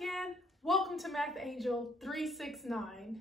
again. Welcome to Math Angel 369.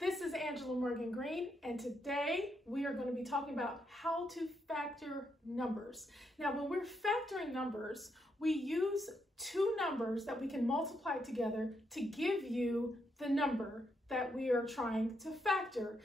This is Angela Morgan Green, and today we are going to be talking about how to factor numbers. Now, when we're factoring numbers, we use two numbers that we can multiply together to give you the number that we are trying to factor.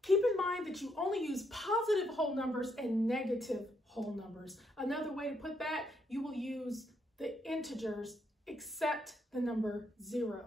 Keep in mind that you only use positive whole numbers and negative whole numbers. Another way to put that, you will use the integers except the number zero.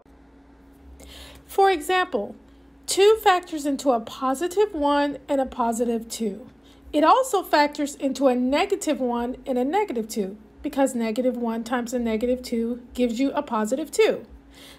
For example, 2 factors into a positive 1 and a positive 2. It also factors into a negative 1 and a negative 2 because negative 1 times a negative 2 gives you a positive 2.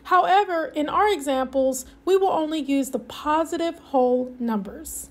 However, in our examples, we will only use the positive whole numbers.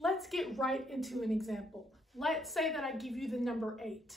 Let's get right into an example. Let's say that I give you the number 8.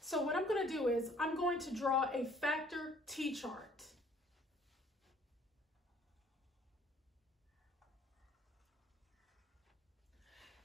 So what I'm going to do is I'm going to draw a factor T-chart.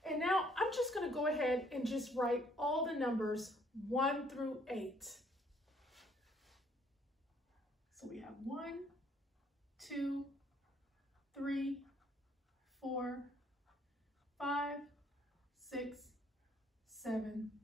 And now I'm just going to go ahead and just write all the numbers 1 through 8. So we have 1, 2, 3, 4, 5, 6, 7, 8.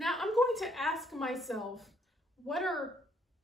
Now I'm going to ask myself, what are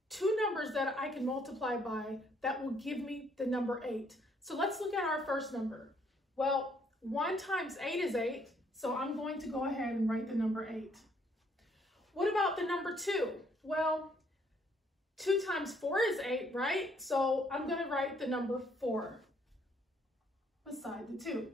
two numbers that I can multiply by that will give me the number eight? So let's look at our first number. Well, one times eight is eight, so I'm going to go ahead and write the number eight. What about the number two? Well, two times four is eight, right? So I'm gonna write the number four beside the two.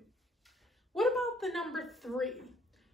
What about the number three?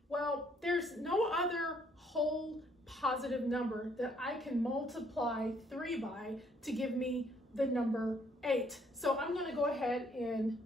Well, there's no other whole positive number that I can multiply 3 by to give me the number 8. So I'm going to go ahead and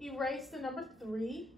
erase the number 3.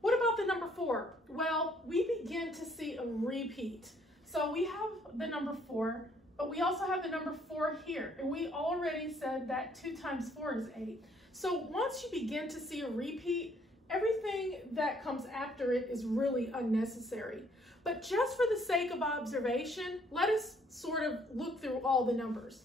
What about the number 4? Well, we begin to see a repeat. So we have the number 4, but we also have the number 4 here. And we already said that 2 times 4 is 8. So once you begin to see a repeat, everything that comes after it is really unnecessary. But just for the sake of observation, let us sort of look through all the numbers.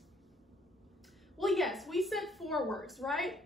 Well, yes, we said four works, right?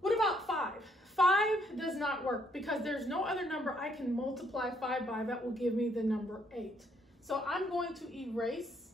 What about five? Five does not work because there's no other number I can multiply five by that will give me the number eight. So I'm going to erase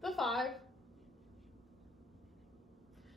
the five.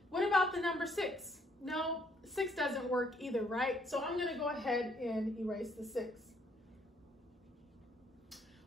What about the number six? No, six doesn't work either, right? So I'm gonna go ahead and erase the six.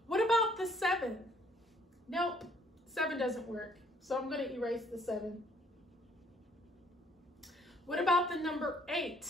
What about the seven? Nope, seven doesn't work. So I'm gonna erase the seven. What about the number eight?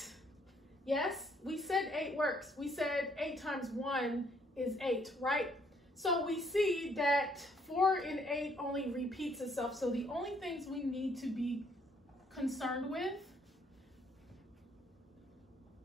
Yes, we said eight works. We said eight times one is eight, right? So we see that four and eight only repeats itself. So the only things we need to be concerned with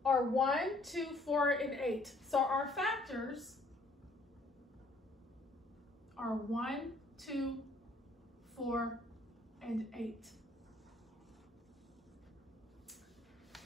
are 1, 2, 4, and 8. So our factors are 1, 2, 4, and 8.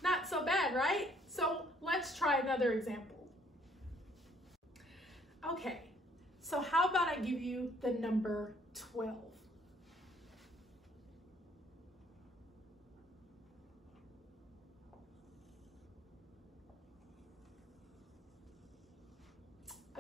Not so bad, right? So let's try another example. Okay, so how about I give you the number 12?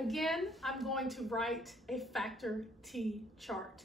Again, I'm going to write a factor T chart.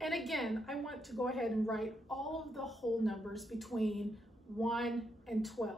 And again, I want to go ahead and write all of the whole numbers between 1 and 12.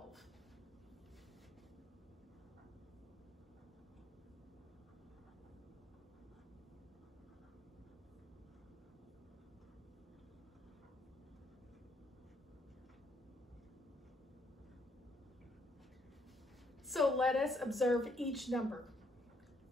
So let us observe each number.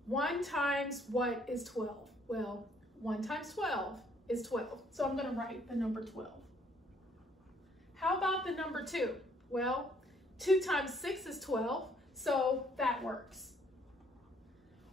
1 times what is 12? Well, 1 times 12 is 12. So I'm going to write the number 12. How about the number 2? Well, 2 times 6 is 12, so that works.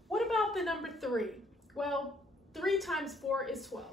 What about the number 3? Well, 3 times 4 is 12.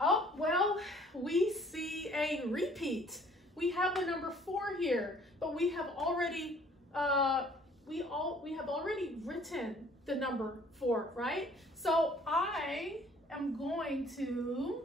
Oh, well, we see a repeat. We have the number four here, but we have already, uh, we all, we have already written the number four, right? So I am going to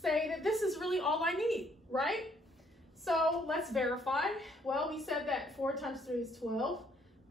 say that this is really all I need, right? So let's verify. Well, we said that four times three is 12.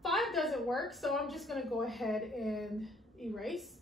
Five doesn't work, so I'm just gonna go ahead and erase.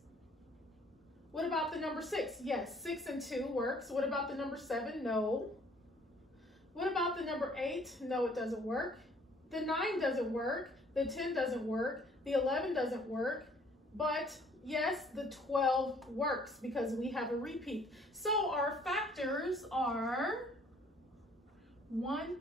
What about the number six? Yes, six and two works. What about the number seven? No. What about the number eight? No, it doesn't work. The nine doesn't work. The 10 doesn't work. The 11 doesn't work. But yes, the 12 works because we have a repeat. So our factors are one,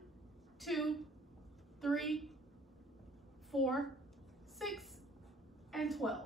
two, three, four, six, and 12.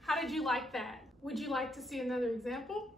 How did you like that? Would you like to see another example?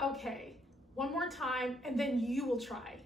Okay, one more time and then you will try.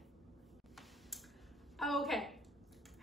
Okay,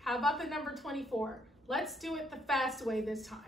how about the number 24? Let's do it the fast way this time.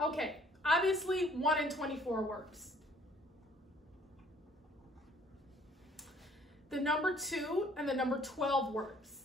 Okay, obviously 1 and 24 works. The number 2 and the number 12 works.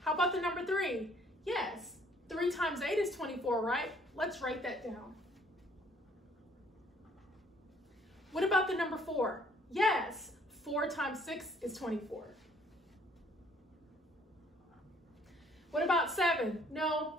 How about the number 3? Yes, 3 times 8 is 24, right? Let's write that down. What about the number 4? Yes, 4 times 6 is 24. What about 7? No,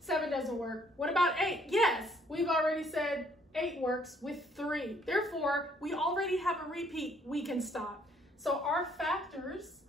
7 doesn't work. What about 8? Yes, we've already said 8 works with 3. Therefore, we already have a repeat. We can stop. So our factors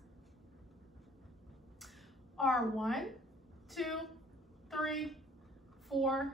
are 1, 2, 3, 4,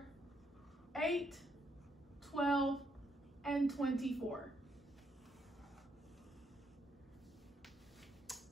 8, 12, and 24.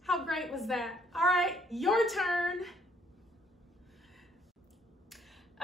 How great was that? All right, your turn.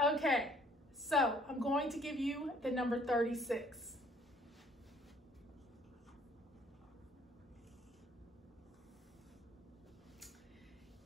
Okay, so I'm going to give you the number 36.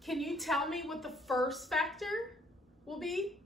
Can you tell me what the first factor will be?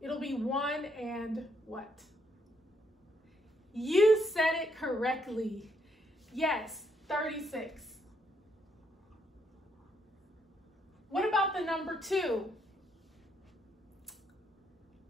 It'll be one and what? You said it correctly. Yes, 36. What about the number two?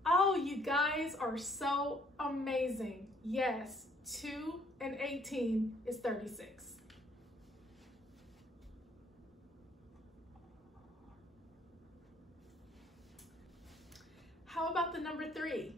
Oh, you guys are so amazing. Yes, 2 and 18 is 36. How about the number 3?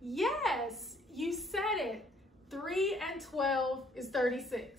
Yes, you said it. 3 and 12 is 36.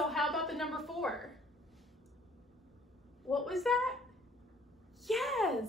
So how about the number 4? What was that? Yes,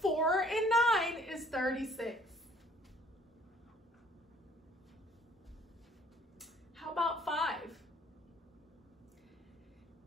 4 and 9 is 36. How about 5?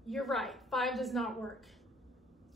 You're right, 5 does not work.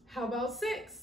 How about 6?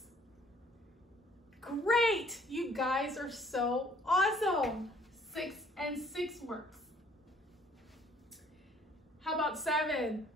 Great, you guys are so awesome. 6 and 6 works. How about 7?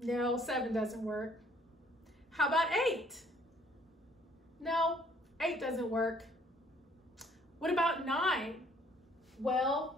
No, seven doesn't work. How about eight? No, eight doesn't work. What about nine? Well,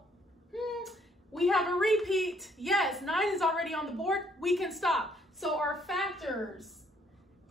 hmm, we have a repeat. Yes, nine is already on the board. We can stop. So our factors.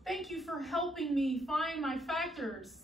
Thank you for helping me find my factors.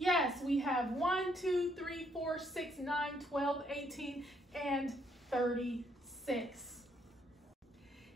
Yes, we have 1, 2, 3, 4, 6, 9, 12, 18, and 36.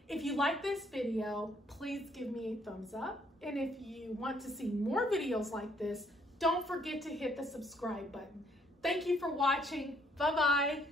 If you like this video, please give me a thumbs up. And if you want to see more videos like this, don't forget to hit the subscribe button. Thank you for watching. Bye-bye.